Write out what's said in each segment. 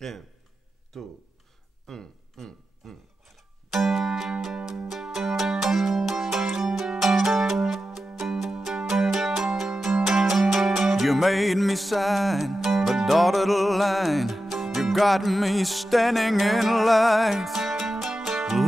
Un, two, un, un, un. You made me sign the dotted line. You got me standing in lines.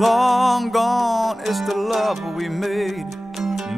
Long gone is the love we made.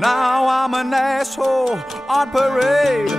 Now I'm an asshole on parade.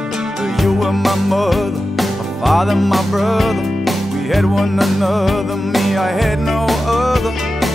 You were my mother, my father, my brother. We had one another, me, I had no other.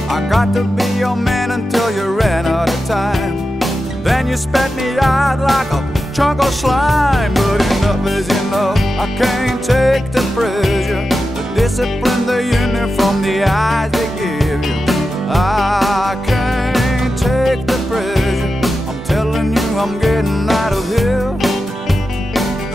I got to be your man until you ran out of time. Then you spat me out like a chunk of slime. But enough is enough, I can't take the pressure, the discipline, the uniform, the eyes they give you. I can't take the pressure. I'm telling you, I'm getting out of here.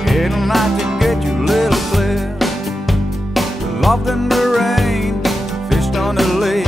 Getting out you, little Clare. In the rain, fished on the lake.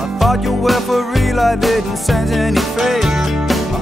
I thought you were for real, I didn't sense any fake.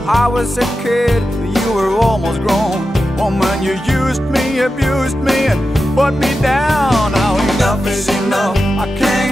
I was a kid, you were almost grown. Woman, you used me, abused me, and put me down. Now enough is enough. I can't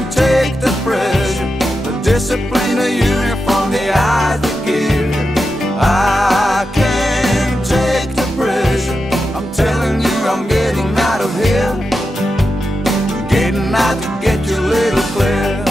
Out to get you a little Clare.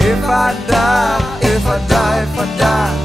If I die, if I die, if I die.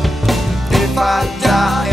If I die in a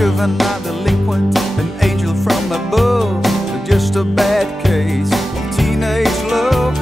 juvenile delinquent, an angel from above, just a bad case of teenage love.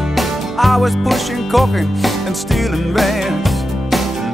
I was pushing cocaine and stealing vans.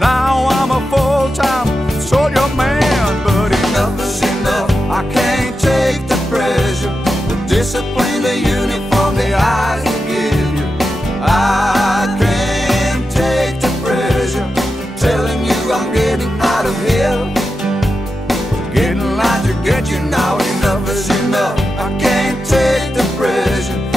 Now I'm a full-time soldier man, but enough is enough. I can't take the pressure, the discipline, the eyes